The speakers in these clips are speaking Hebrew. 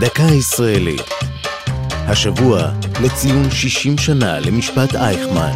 דקה ישראלית. השבוע לציון 60 שנה למשפט אייכמן.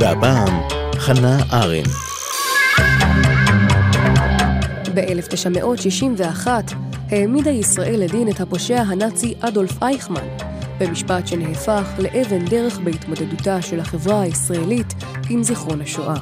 והפעם, חנה ארנדט. ב-1961 העמידה ישראל לדין את הפושע הנאצי אדולף אייכמן, במשפט שנהפך לאבן דרך בהתמודדותה של החברה הישראלית עם זיכרון השואה.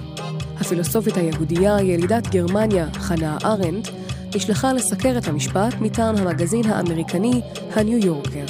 הפילוסופית היהודייה, ילידת גרמניה, חנה ארנדט, נשלחה לסקר את המשפט מטעם המגזין האמריקני הניו יורקר.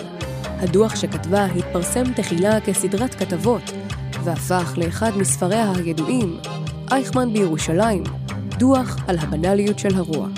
הדוח שכתבה התפרסם תחילה כסדרת כתבות, והפך לאחד מספריה הידועים, אייכמן בירושלים, דוח על הבנאליות של הרוע.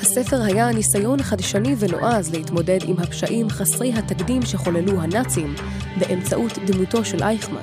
הספר היה ניסיון חדשני ונועז להתמודד עם הפשעים חסרי התקדים שחוללו הנאצים באמצעות דמותו של אייכמן.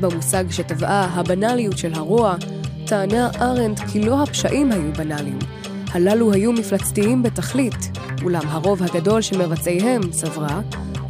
במושג שטבעה הבנאליות של הרוע, טענה ארנדט כי לא הפשעים היו בנאליים, הללו היו מפלצתיים בתכלית, אולם הרוב הגדול של מבצעיהם, סברה,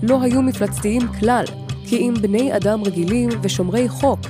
לא היו מפלצתיים כלל, כי אם בני אדם רגילים ושומרי חוק,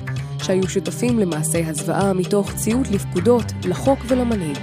שהיו שותפים למעשי הזוועה מתוך ציות לפקודות, לחוק ולמנהיג.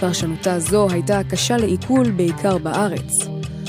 פרשנותה זו הייתה קשה לעיכול בעיקר בארץ.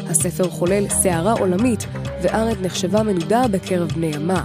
הספר חולל סערה עולמית, וארנט נחשבה מנודה בקרב בני ימה.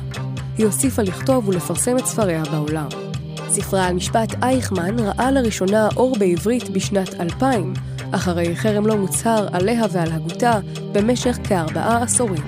היא הוסיפה לכתוב ולפרסם את ספריה בעולם. ספרה על משפט אייכמן ראה לראשונה אור בעברית בשנת 2000, אחרי חרם לא מוצהר עליה ועל הגותה במשך כארבעה עשורים.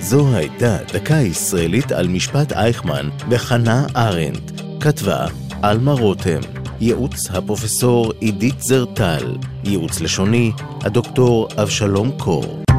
זו הייתה דקה ישראלית על משפט אייכמן וחנה ארנדט. כתבה עלמה רותם. ייעוץ הפרופסור עידית זרטל. ייעוץ לשוני הדוקטור אבשלום קור.